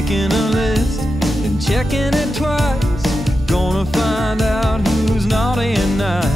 making a list and checking it twice. Gonna find out who's naughty and nice.